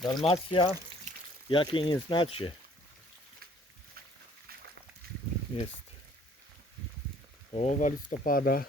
Dalmacja, jakiej nie znacie. Jest połowa listopada.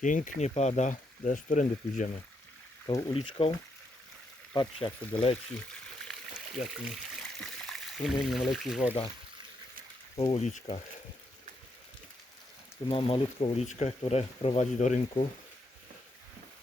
Pięknie pada. Też którędy pójdziemy? Tą uliczką. Patrzcie jak sobie leci. Jakim strumieniem leci woda po uliczkach. Tu mam malutką uliczkę, która prowadzi do rynku.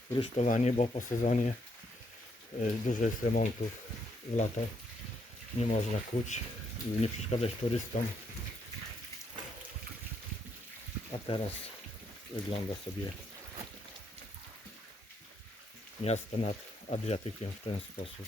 Rusztowanie, bo po sezonie dużo jest remontów w lato. Nie można kuć, nie przeszkadzać turystom. A teraz wygląda sobie miasto nad Adriatykiem w ten sposób.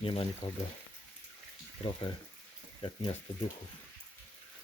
Nie ma nikogo. Trochę jak miasto duchów.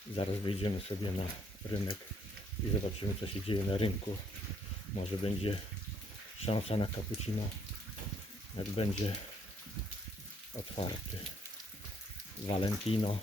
Zaraz wyjdziemy sobie na rynek i zobaczymy co się dzieje na rynku. Może będzie szansa na cappuccino, jak będzie otwarty. Valentino,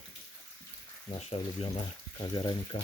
nasza ulubiona kawiarenka.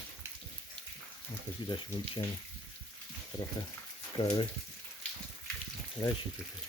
No to widać mój cień trochę skały. Leci tutaj.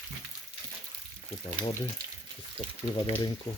Kupa wody. Wszystko wpływa do rynku.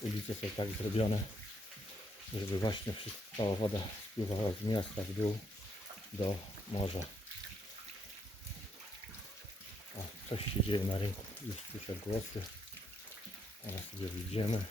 Ulice są tak zrobione, żeby właśnie wszystko, cała woda spływała z miasta w dół do morza. O, coś się dzieje na rynku. Już słyszę głosy. Teraz sobie wyjdziemy.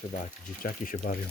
Chyba jakieś dzieciaki się bawią.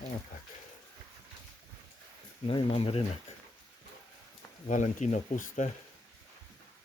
O tak. No i mamy rynek. Valentino puste.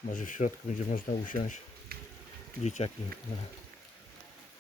Może w środku będzie można usiąść. Dzieciaki na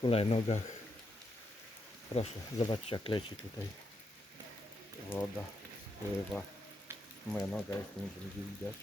hulajnogach. Proszę, zobaczcie jak leci tutaj. Woda spływa. Moja noga jest, nie będzie widać.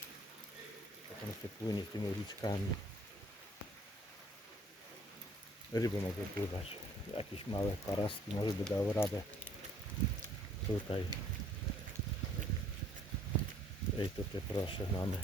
Potem się płynie tymi uliczkami. Ryby mogą pływać. Jakieś małe paraski może by dały radę. Tutaj. I tutaj proszę mamy.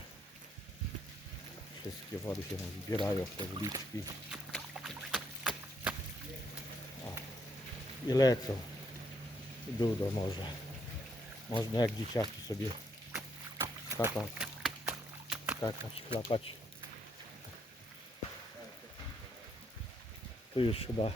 Wszystkie wody się tam zbierają w te uliczki. I lecą w morza. Można jak dzieciaki sobie skakać, skakać, chlapać. Tu już chyba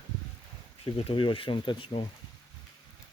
przygotowują świąteczną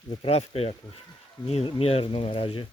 wyprawkę jakąś mi- mierną na razie.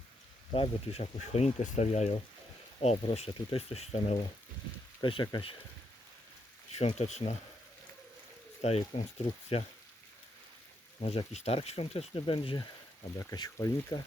Tak, bo tu już jakąś choinkę stawiają. O proszę, tu też coś stanęło. Też jakaś świąteczna staje konstrukcja. Może jakiś targ świąteczny będzie, albo jakaś choinka.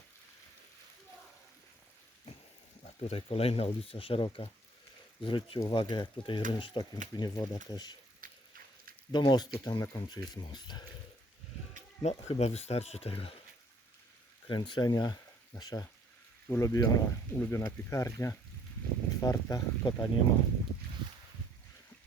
Tutaj kolejna ulica szeroka. Zwróćcie uwagę, jak tutaj rynsztokiem płynie woda też. Do mostu, tam na końcu jest most. No, chyba wystarczy tego kręcenia. Nasza ulubiona, ulubiona piekarnia. Otwarta, kota nie ma.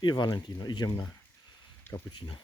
I Valentino. Idziemy na cappuccino.